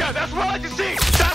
Yeah, that's what I like to see.